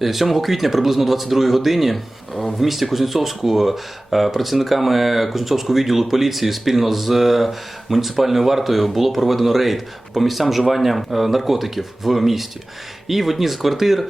7 квітня приблизно 22 годині е, в місті Кузнєцовську е, працівниками Кузнєцовського відділу поліції спільно з муніципальною вартою було проведено рейд по місцям вживання е, наркотиків в місті. І в одній з квартир,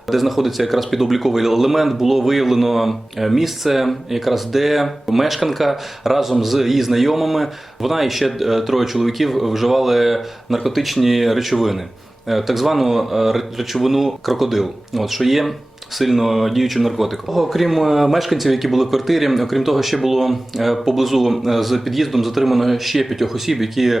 де знаходиться якраз підобліковий елемент, було виявлено е, місце, якраз де мешканка разом з її знайомими, вона і ще е, троє чоловіків вживали наркотичні речовини е, так звану е, речовину крокодил, от, що є сильно діючим наркотиком. Окрім е, мешканців, які були в квартирі, окрім того, ще було е, поблизу е, з під'їздом затримано ще п'ятьох осіб, які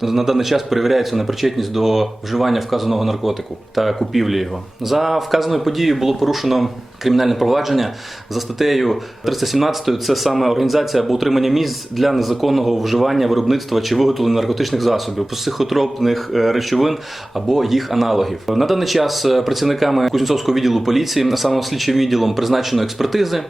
на даний час перевіряються на причетність до вживання вказаного наркотику та купівлі його. За вказаною подією було порушено кримінальне провадження за статтею 317. Це саме організація або утримання місць для незаконного вживання, виробництва чи виготовлення наркотичних засобів, психотропних речовин або їх аналогів. На даний час працівниками Кузнєцовського відділу поліції, саме слідчим відділом призначено експертизи,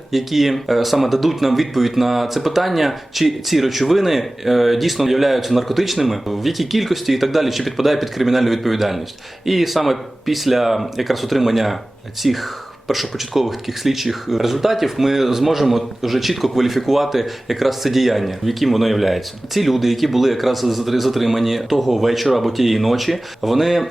які е, саме дадуть нам відповідь на це питання, чи ці речовини е, дійсно являються наркотичними, в якій кількості і так далі, чи підпадає під кримінальну відповідальність. І саме після якраз отримання цих першопочаткових таких слідчих результатів ми зможемо вже чітко кваліфікувати якраз це діяння, в яким воно є. Ці люди, які були якраз затримані того вечора або тієї ночі, вони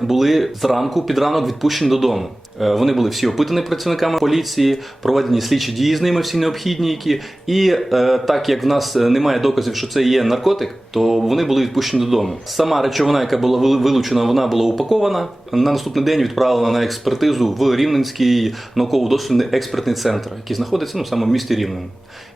були зранку під ранок відпущені додому. Е, Вони були всі опитані працівниками поліції, проведені слідчі дії з ними, всі необхідні, які і е, так як в нас е, немає доказів, що це є наркотик, то вони були відпущені додому. Сама речовина, яка була вилучена, вона була упакована. На наступний день відправлена на експертизу в Рівненський науково-дослідний експертний центр, який знаходиться ну саме в місті Рівному.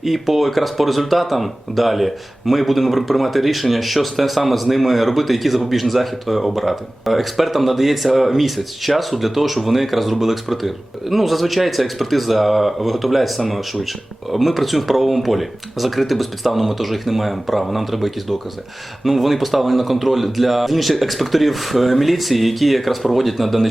І по якраз по результатам далі ми будемо приймати рішення, що те саме з ними робити, який запобіжний захід обрати. Експертам надається місяць часу для того, щоб вони якраз зробили експертизу. Ну зазвичай ця експертиза виготовляється саме швидше. Ми працюємо в правовому полі. Закрити безпідставно ми теж їх не маємо права. Нам треба якісь докази. Ну вони поставлені на контроль для інших експекторів е, міліції, які якраз проводять на даний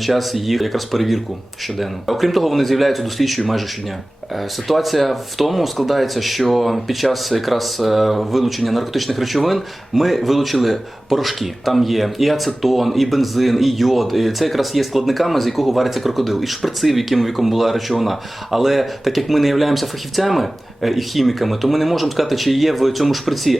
час їх якраз перевірку щоденно. Окрім того, вони з'являються до майже щодня. Е, Ситуація в тому складається, що під час якраз е, вилучення наркотичних речовин ми вилучили порошки. Там є і ацетон, і бензин, і йод. І це якраз є складниками, з якого вариться крокодил, і шприци, в якому, в якому була речовина. Але так як ми не являємося фахівцями е, і хіміками, то ми не можемо сказати, чи є в цьому шприці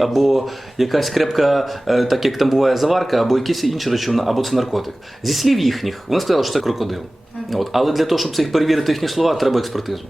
або якась крепка, так як там буває заварка, або якісь інші речовина, або це наркотик. Зі слів їхніх, вони сказали, що це крокодил. От. Але для того, щоб це їх перевірити їхні слова, треба експертизу.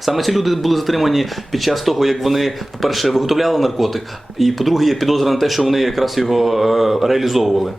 Саме ці люди були затримані під час того, як вони, по-перше, виготовляли наркотик, і по-друге, є підозра на те, що вони якраз його е, реалізовували.